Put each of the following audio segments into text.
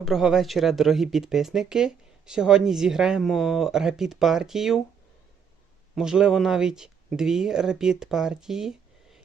Доброго вечора, дорогі підписники. Сьогодні зіграємо рапід партію. Можливо, навіть дві рапід партії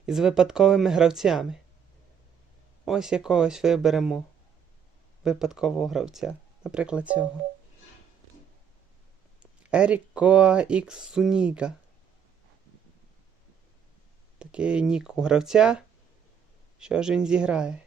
з випадковими гравцями. Ось якогось виберемо випадкового гравця. Наприклад, цього. Ерік Коа Ікс Суніга. Такий нік у гравця. Що ж він зіграє?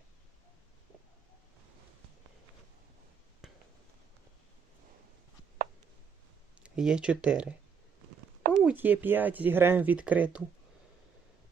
Є 4. Мабуть, є 5. Зіграємо відкриту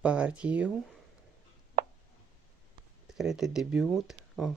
партію. Відкритий дебют. О.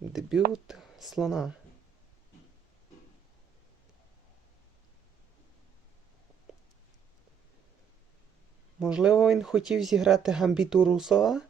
Дебют слона. Можливо, він хотів зіграти гамбіту Русова.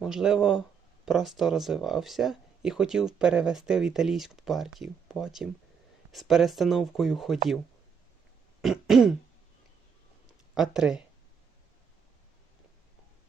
Можливо, просто розвивався і хотів перевести в італійську партію потім з перестановкою ходів. А3.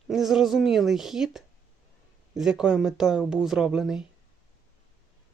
Незрозумілий хід, з якою метою був зроблений.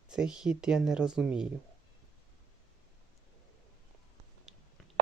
Цей хід я не розумію.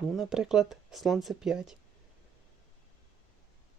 Ну, наприклад, слон С5.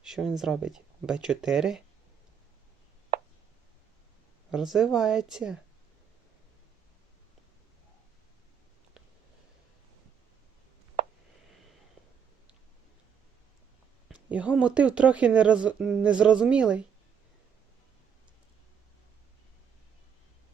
Що він зробить? Б4. Розвивається. Його мотив трохи нероз... незрозумілий.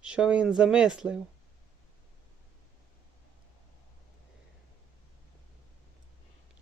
Що він замислив?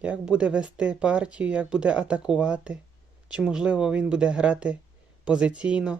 Як буде вести партію, як буде атакувати? Чи, можливо, він буде грати позиційно?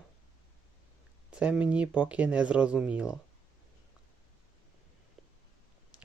Це мені поки не зрозуміло.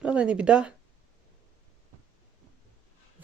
Але не біда.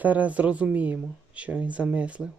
Зараз зрозуміємо, що він замислив.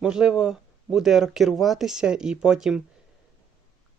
Можливо, буде рокеруватися і потім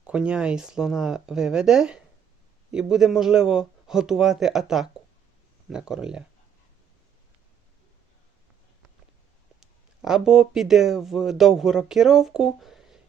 коня і слона виведе, і буде, можливо, готувати атаку на короля. Або піде в довгу рокіровку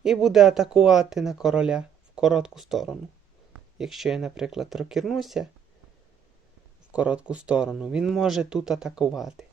і буде атакувати на короля в коротку сторону. Якщо я, наприклад, рокірнуся в коротку сторону, він може тут атакувати.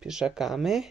Пішаками.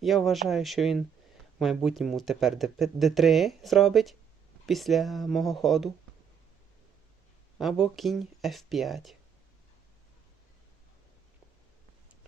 Я вважаю, що він в майбутньому тепер d3 зробить після мого ходу. Або кінь F5.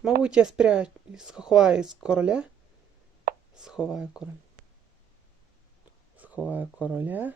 Мабуть, я спрячу, сховаю з короля. Сховаю короля. Сховаю короля.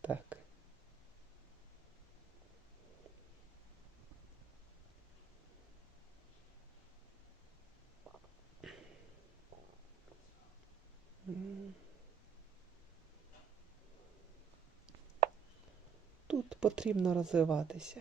Так. Тут потрібно розвиватися.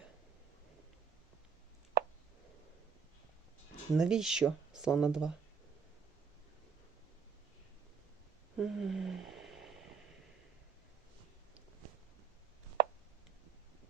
Навіщо слона 2?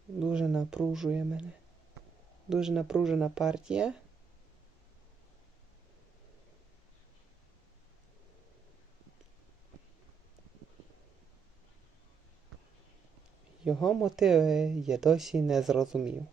Дуже напружує мене. Дуже напружена партія. Його мотиви я досі не зрозумів.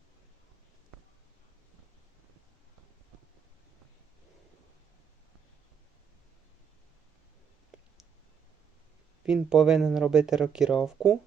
Він повинен робити рокіровку,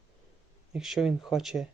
якщо він хоче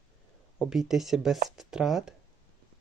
обійтися без втрат.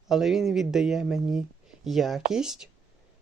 Але він віддає мені якість,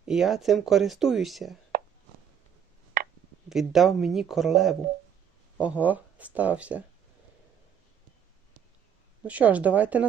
і я цим користуюся. Віддав мені королеву. Ого, стався. Ну що ж, давайте на.